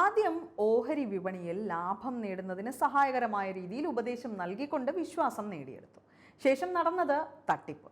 ആദ്യം ഓഹരി വിപണിയിൽ ലാഭം നേടുന്നതിന് സഹായകരമായ രീതിയിൽ ഉപദേശം നൽകിക്കൊണ്ട് വിശ്വാസം നേടിയെടുത്തു. ശേഷം നടന്നത് തട്ടിപ്പ്.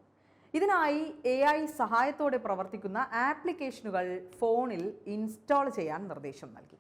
ഇതിനായി എ ഐ സഹായത്തോടെ പ്രവർത്തിക്കുന്ന ആപ്ലിക്കേഷനുകൾ ഫോണിൽ ഇൻസ്റ്റാൾ ചെയ്യാൻ നിർദ്ദേശം നൽകി.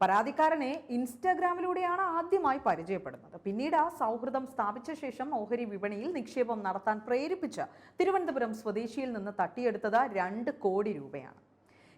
പരാതിക്കാരനെ ഇൻസ്റ്റാഗ്രാമിലൂടെയാണ് ആദ്യമായി പരിചയപ്പെടുന്നത്. പിന്നീട് ആ സൗഹൃദം സ്ഥാപിച്ച ശേഷം ഓഹരി വിപണിയിൽ നിക്ഷേപം നടത്താൻ പ്രേരിപ്പിച്ച തിരുവനന്തപുരം സ്വദേശിയിൽ നിന്ന് തട്ടിയെടുത്തത് രണ്ട് കോടി രൂപയാണ്.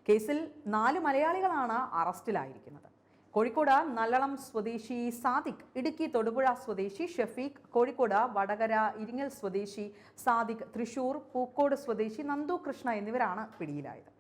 കേസിൽ നാല് മലയാളികളാണ് അറസ്റ്റിലായിരിക്കുന്നത്. കോഴിക്കോട് നല്ലളം സ്വദേശി സാദിഖ് ഇടുക്കി തൊടുപുഴ സ്വദേശി ഷഫീഖ് കോഴിക്കോട് വടകര ഇരിങ്ങൽ സ്വദേശി സാദിഖ് തൃശൂർ പൂക്കോട് സ്വദേശി നന്ദു കൃഷ്ണ എന്നിവരാണ് പിടിയിലായത്.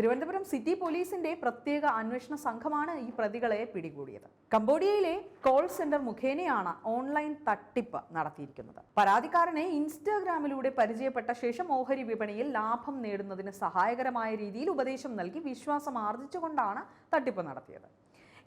തിരുവനന്തപുരം സിറ്റി പോലീസിന്റെ പ്രത്യേക അന്വേഷണ സംഘമാണ് ഈ പ്രതികളെ പിടികൂടിയത്. കംബോഡിയയിലെ കോൾ സെന്റർ മുഖേനയാണ് ഓൺലൈൻ തട്ടിപ്പ് നടത്തിയിരിക്കുന്നത്. പരാതിക്കാരനെ ഇൻസ്റ്റാഗ്രാമിലൂടെ പരിചയപ്പെട്ട ശേഷം ഓഹരി വിപണിയിൽ ലാഭം നേടുന്നതിന് സഹായകരമായ രീതിയിൽ ഉപദേശം നൽകി വിശ്വാസം ആർജിച്ചുകൊണ്ടാണ് തട്ടിപ്പ് നടത്തിയത്.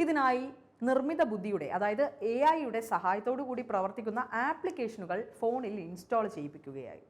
ഇതിനായി നിർമ്മിത ബുദ്ധിയുടെ അതായത് എ ഐയുടെ സഹായത്തോടു കൂടി പ്രവർത്തിക്കുന്ന ആപ്ലിക്കേഷനുകൾ ഫോണിൽ ഇൻസ്റ്റാൾ ചെയ്യിപ്പിക്കുകയായി.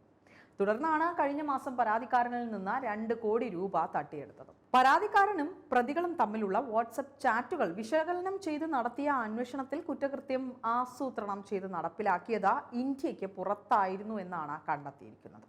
തുടർന്നാണ് കഴിഞ്ഞ മാസം പരാതിക്കാരനിൽ നിന്ന് രണ്ട് കോടി രൂപ തട്ടിയെടുത്തത്. പരാതിക്കാരനും പ്രതികളും തമ്മിലുള്ള വാട്സപ്പ് ചാറ്റുകൾ വിശകലനം ചെയ്ത് നടത്തിയ അന്വേഷണത്തിൽ കുറ്റകൃത്യം ആസൂത്രണം ചെയ്ത് നടപ്പിലാക്കിയത് ഇന്ത്യയ്ക്ക് പുറത്തായിരുന്നു എന്നാണ് കണ്ടെത്തിയിരിക്കുന്നത്.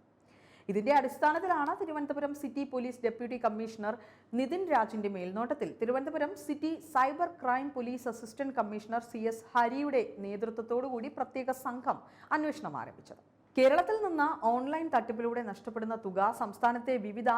ഇതിന്റെ അടിസ്ഥാനത്തിലാണ് Thiruvananthapuram city police deputy commissioner Nitin രാജിന്റെ മേൽനോട്ടത്തിൽ Thiruvananthapuram city cyber crime police assistant commissioner C S ഹരിയുടെ നേതൃത്വത്തോടുകൂടി പ്രത്യേക സംഘം അന്വേഷണം ആരംഭിച്ചത്. കേരളത്തിൽ നിന്ന് ഓൺലൈൻ തട്ടിപ്പിലൂടെ നഷ്ടപ്പെടുന്ന തുക സംസ്ഥാനത്തെ വിവിധ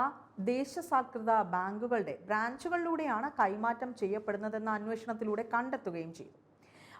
ദേശസാൽകൃത ബാങ്കുകളുടെ ബ്രാഞ്ചുകളിലൂടെയാണ് കൈമാറ്റം ചെയ്യപ്പെടുന്നതെന്ന അന്വേഷണത്തിലൂടെ കണ്ടെത്തുകയും ചെയ്തു.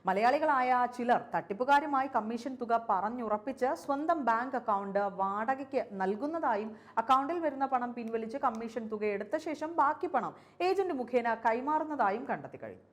മലയാളികളായ ചിലർ തട്ടിപ്പുകാരുമായി കമ്മീഷൻ തുക പറഞ്ഞുറപ്പിച്ച് സ്വന്തം ബാങ്ക് അക്കൗണ്ട് വാടകയ്ക്ക് നൽകുന്നതായും അക്കൗണ്ടിൽ വരുന്ന പണം പിൻവലിച്ച് കമ്മീഷൻ തുക എടുത്ത ശേഷം ബാക്കി പണം ഏജന്റ് മുഖേന കൈമാറുന്നതായും കണ്ടെത്തി കഴിഞ്ഞു.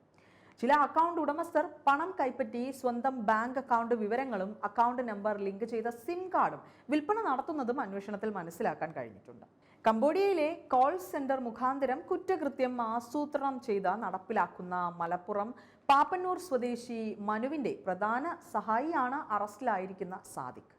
ചില അക്കൗണ്ട് ഉടമസ്ഥർ പണം കൈപ്പറ്റി സ്വന്തം ബാങ്ക് അക്കൗണ്ട് വിവരങ്ങളും അക്കൗണ്ട് നമ്പർ ലിങ്ക് ചെയ്ത സിം കാർഡും വിൽപ്പന നടത്തുന്നതും അന്വേഷണത്തിൽ മനസ്സിലാക്കാൻ കഴിഞ്ഞിട്ടുണ്ട്. കംബോഡിയയിലെ കോൾ സെന്റർ മുഖാന്തരം കുറ്റകൃത്യം ആസൂത്രണം ചെയ്ത നടപ്പിലാക്കുന്ന മലപ്പുറം പാപ്പന്നൂർ സ്വദേശി മനുവിന്റെ പ്രധാന സഹായിയാണ് അറസ്റ്റിലായിരിക്കുന്ന സാദിഖ്.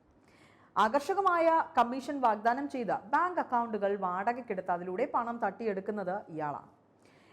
ആകർഷകമായ കമ്മീഷൻ വാഗ്ദാനം ചെയ്ത ബാങ്ക് അക്കൗണ്ടുകൾ വാടകയ്ക്കെടുത്ത് അതിലൂടെ പണം തട്ടിയെടുക്കുന്നത് ഇയാളാണ്.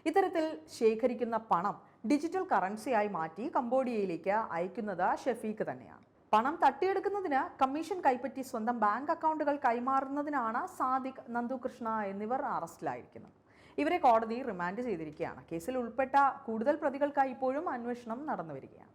ഇത്തരത്തിൽ ശേഖരിക്കുന്ന പണം ഡിജിറ്റൽ കറൻസിയായി മാറ്റി കംബോഡിയയിലേക്ക് അയക്കുന്നത് ഷെഫീഖ് തന്നെയാണ്. പണം തട്ടിയെടുക്കുന്നതിന് കമ്മീഷൻ കൈപ്പറ്റി സ്വന്തം ബാങ്ക് അക്കൗണ്ടുകൾ കൈമാറുന്നതിനാണ് സാദിഖ് നന്ദുകൃഷ്ണ എന്നിവർ അറസ്റ്റിലായിരിക്കുന്നത്. ഇവരെ കോടതി റിമാൻഡ് ചെയ്തിരിക്കുകയാണ്. കേസിൽ ഉൾപ്പെട്ട കൂടുതൽ പ്രതികൾക്കായി ഇപ്പോഴും അന്വേഷണം നടന്നു വരികയാണ്